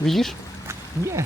Widzisz? Nie.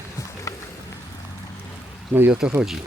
No i o to chodzi.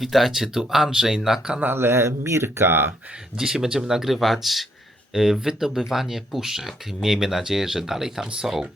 Witajcie, tu Andrzej na kanale Mirka. Dzisiaj będziemy nagrywać y, wydobywanie puszek. Miejmy nadzieję, że dalej tam są.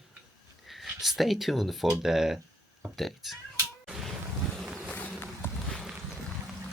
Stay tuned for the updates.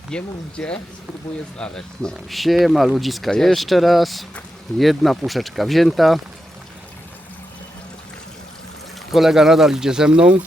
Nie mów gdzie, spróbuję znaleźć. No, siema ludziska jeszcze raz. Jedna puszeczka wzięta. Kolega nadal idzie ze mną.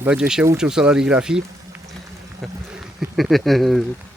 Będzie się uczył solarigrafii.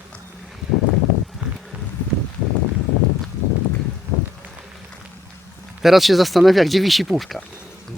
Teraz się zastanawia, gdzie wisi puszka.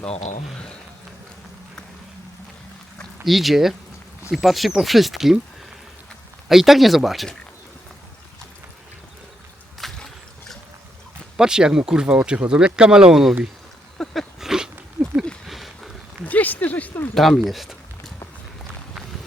No, Idzie i patrzy po wszystkim, a i tak nie zobaczy. Patrzcie jak mu kurwa oczy chodzą, jak kameleonowi. gdzieś ty żeś tam Tam jest.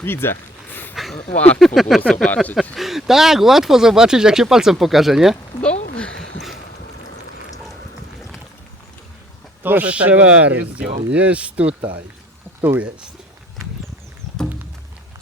Widzę. Łatwo było zobaczyć. Tak, łatwo zobaczyć jak się palcem pokaże, nie? No. To, że Proszę tego nie bardzo, zdjął. jest tutaj. Tu jest.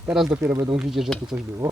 Teraz dopiero będą widzieć, że tu coś było.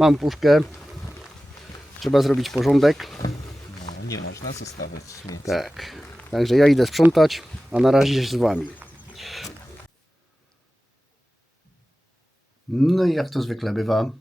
Mam puszkę. Trzeba zrobić porządek. No, nie można zostawiać śmieci. Tak. Także ja idę sprzątać, a na razie się z Wami. No i jak to zwykle bywa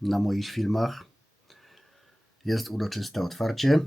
na moich filmach, jest uroczyste otwarcie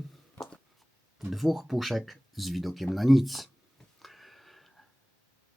dwóch puszek z widokiem na nic.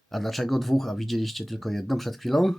A dlaczego dwóch, a widzieliście tylko jedną przed chwilą?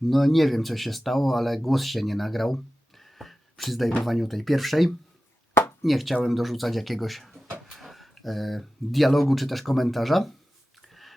No nie wiem co się stało, ale głos się nie nagrał przy zdejmowaniu tej pierwszej. Nie chciałem dorzucać jakiegoś e, dialogu czy też komentarza.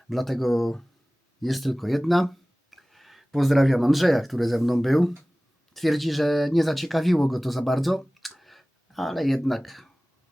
Dlatego jest tylko jedna. Pozdrawiam Andrzeja, który ze mną był. Twierdzi, że nie zaciekawiło go to za bardzo, ale jednak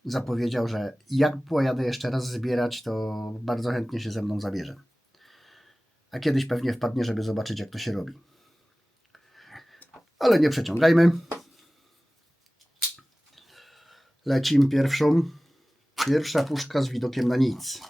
zapowiedział, że jak pojadę jeszcze raz zbierać, to bardzo chętnie się ze mną zabierze. A kiedyś pewnie wpadnie, żeby zobaczyć, jak to się robi. Ale nie przeciągajmy. Lecimy pierwszą. Pierwsza puszka z widokiem na nic.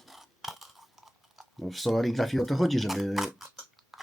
Bo w solarigrafii o to chodzi, żeby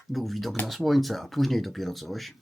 był widok na słońce, a później dopiero coś.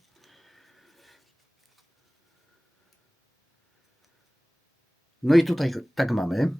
No i tutaj tak mamy.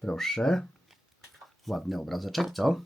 Proszę. Ładny obrazeczek, co?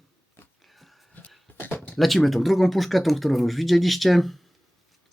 Lecimy tą drugą puszkę, tą, którą już widzieliście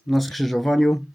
na skrzyżowaniu.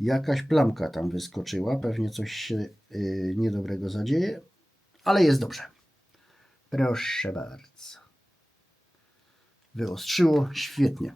Jakaś plamka tam wyskoczyła, pewnie coś się y, niedobrego zadzieje, ale jest dobrze. Proszę bardzo. Wyostrzyło, świetnie.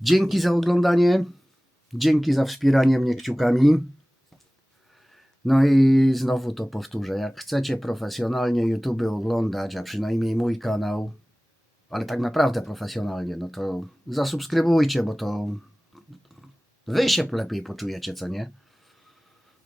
Dzięki za oglądanie, dzięki za wspieranie mnie kciukami. No i znowu to powtórzę, jak chcecie profesjonalnie YouTube oglądać, a przynajmniej mój kanał, ale tak naprawdę profesjonalnie, no to zasubskrybujcie, bo to Wy się lepiej poczujecie, co nie?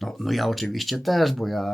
No, no ja oczywiście też, bo ja,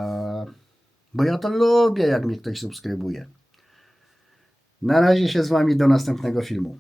bo ja to lubię, jak mnie ktoś subskrybuje. Na razie się z Wami do następnego filmu.